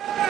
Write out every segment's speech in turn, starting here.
Yeah.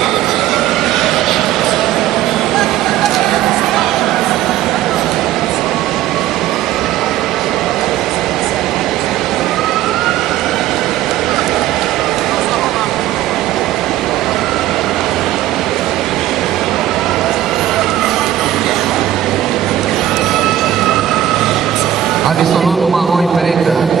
Absoluto marrom e preta.